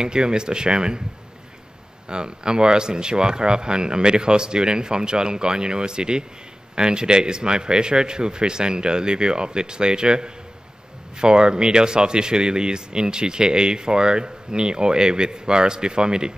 Thank you, Mr. Chairman. Um, I'm Vorasilp Cheeva-akrapan, a medical student from Chulalongkorn University, and today it's my pleasure to present the review of literature for medial soft tissue release in TKA for knee OA with varus deformity.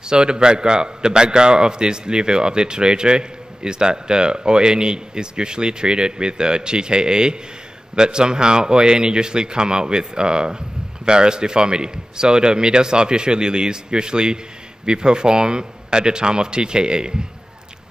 So the background, the background of this review of literature is that the OA knee is usually treated with the TKA, but somehow OA knee usually come out with uh, varus deformity. So the medial soft tissue release usually be performed at the time of TKA.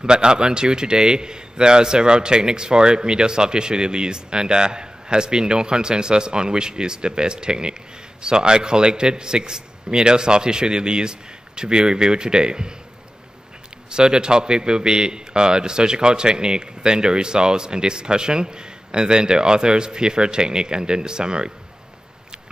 But up until today, there are several techniques for medial soft tissue release, and there has been no consensus on which is the best technique. So I collected six medial soft tissue release to be reviewed today. So the topic will be uh, the surgical technique, then the results and discussion, and then the author's preferred technique, and then the summary.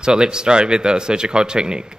So let's start with the surgical technique.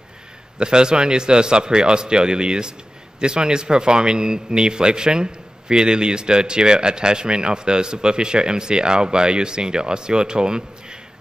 The first one is the subperiosteal release. This one is performed in knee flexion. We release the tibial attachment of the superficial MCL by using the osteotome.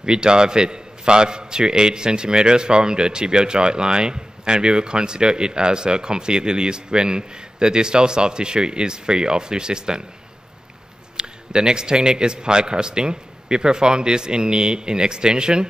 We dive it 5 to 8 centimeters from the tibial joint line, and we will consider it as a complete release when the distal soft tissue is free of resistance. The next technique is pie crusting. We perform this in knee in extension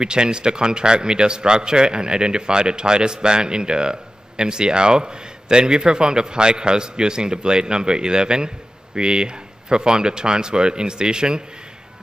we change the contract medial structure and identify the tightest band in the MCL. Then we perform the pie crust using the blade number 11. We perform the transverse incision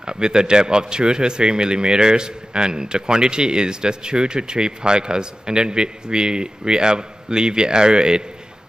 uh, with a depth of 2 to 3 millimeters, and the quantity is just 2 to 3 pie crusts, and then we, we, we alleviate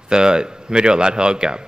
the medial lateral gap.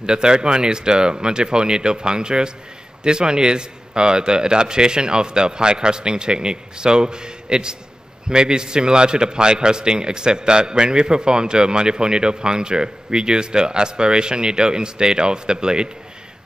The third one is the multiple needle punctures. This one is uh, the adaptation of the pie crusting technique. So it's maybe similar to the pie crusting, except that when we perform the multiple needle puncture, we use the aspiration needle instead of the blade.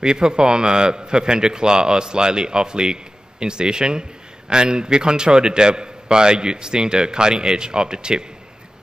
We perform a perpendicular or slightly oblique incision, and we control the depth by using the cutting edge of the tip.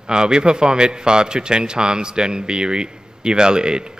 Uh, we perform it 5 to 10 times, then we re-evaluate.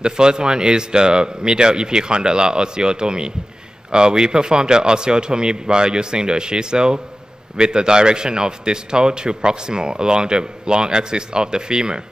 The first one is the medial epicondylar osteotomy. Uh, we perform the osteotomy by using the chisel with the direction of distal to proximal along the long axis of the femur.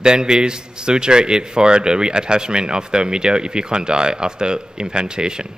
Then we suture it for the reattachment of the medial epicondyle after implantation.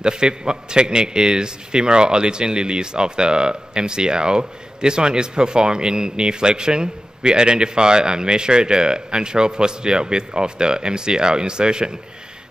The fifth technique is femoral origin release of the MCL. This one is performed in knee flexion we identify and measure the anteroposterior width of the MCL insertion.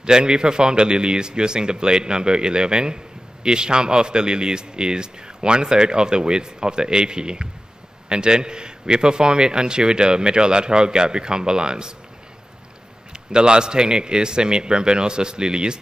Then we perform the release using the blade number 11. Each time of the release is one third of the width of the AP. And then we perform it until the medial lateral gap becomes balanced. The last technique is semimembranosus release.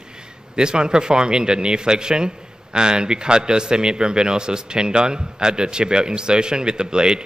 This one performed in the knee flexion, and we cut the semimembranosus tendon at the tibial insertion with the blade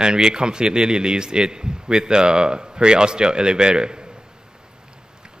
and we completely released it with the periosteal elevator.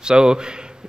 So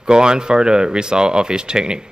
go on for the result of each technique.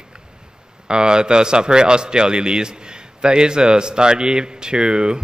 Uh, the subperiosteal release, there is a study to,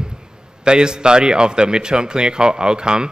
there is study of the midterm clinical outcome,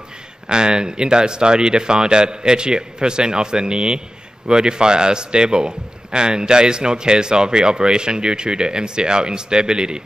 and in that study they found that 80% of the knee were defined as stable, and there is no case of reoperation due to the MCL instability.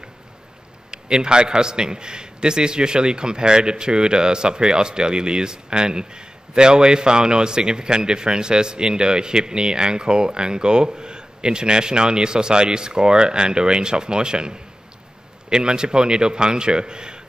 In pie this is usually compared to the subperiosteal release, and they always found no significant differences in the hip knee ankle angle, International Knee Society score, and the range of motion. In multiple needle puncture,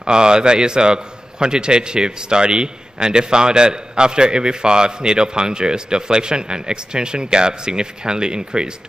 uh, a quantitative study, and they found that after every five needle punctures, the flexion and extension gap significantly increased.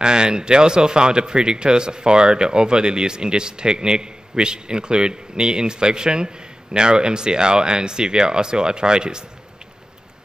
And they also found the predictors for the over release in this technique which include knee inflection, narrow MCL, and severe osteoarthritis.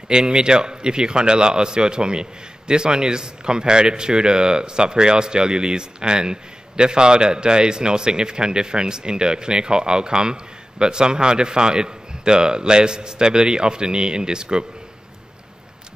In medial epicondylar osteotomy, this one is compared to the subperiosteal release, and they found that there is no significant difference in the clinical outcome, but somehow they found it the less stability of the knee in this group.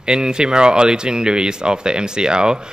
In femoral origin release of the MCL,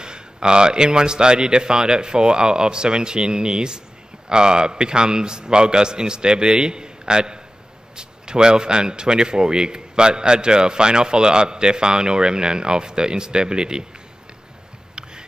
uh, in one study they found that 4 out of 17 knees uh, becomes valgus instability at 12 and 24 week, but at the final follow-up, they found no remnant of the instability.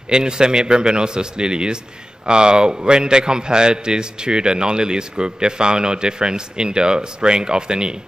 In semimembranosus release, Uh, when they compared this to the non-release group, they found no difference in the strength of the knee.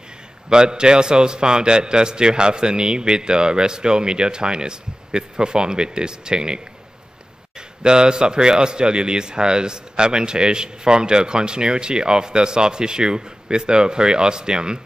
But they also found that they still have the knee with the residual medial tightness with performed with this technique. The subperiosteal release has advantage from the continuity of the soft tissue with the periosteum.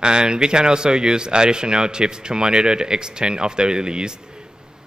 And we can also use additional tips to monitor the extent of the release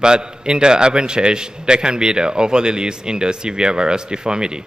but in the advantage, there can be the over release in the severe varus deformity.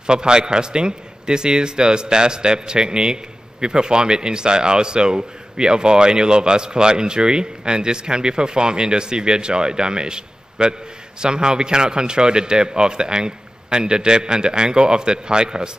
For pie crusting, this is the stat step technique. We perform it inside out so we avoid neurovascular injury, and this can be performed in the severe joint damage. But somehow we cannot control the depth of the ang- and the depth and the angle of the pie crust.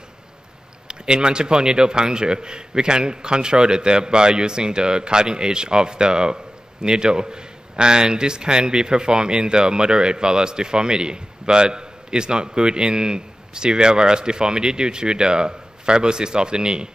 In multiple needle puncture, we can control the depth by using the cutting edge of the needle and this can be performed in the moderate varus deformity, but it's not good in severe varus deformity due to the fibrosis of the knee.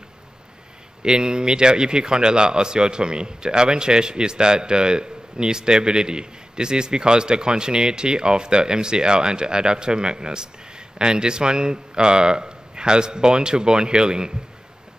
In medial epicondylar osteotomy, the advantage is that the knee stability. This is because the continuity of the MCL and the adductor magnus. And this one uh, has bone-to-bone healing.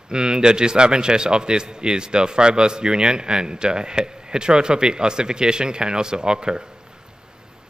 Mm, the disadvantage of this is the fibrous union and the heterotopic ossification can also occur.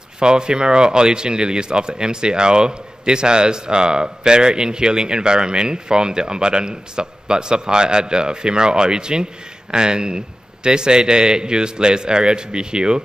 For femoral origin release of the MCL, this has a better in healing environment from the abundant blood supply at the femoral origin, and they say they use less area to be healed,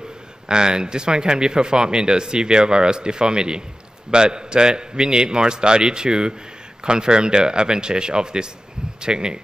and this one can be performed in the severe varus deformity. But uh, we need more study to confirm the advantage of this technique.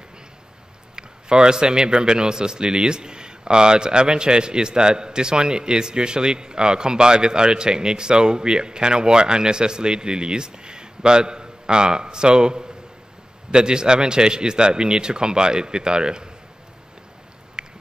For semi-membranosus release, uh, the advantage is that this one is usually uh, combined with other techniques, so we can avoid unnecessary release. But uh, so the disadvantage is that we need to combine it with other.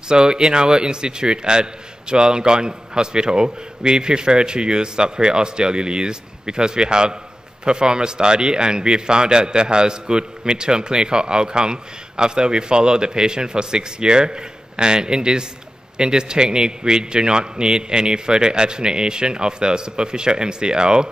So in our institute at Chulalongkorn Hospital, we prefer to use osteal release because we have performed a study and we found that there has good midterm clinical outcome after we follow the patient for six years and in this, in this technique, we do not need any further attenuation of the superficial MCL.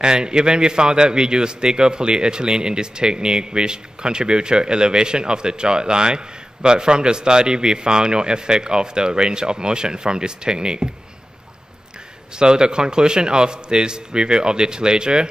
And even we found that we use thicker polyethylene in this technique, which contribute to elevation of the joint line. But from the study, we found no effect of the range of motion from this technique. So the conclusion of this review of the literature,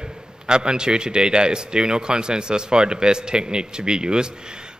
up until today, there is still no consensus for the best technique to be used.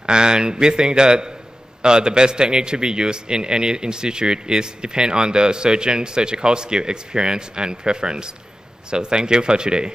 And we think that uh, the best technique to be used in any institute is depend on the surgeon's surgical skill, experience, and preference. So thank you for today.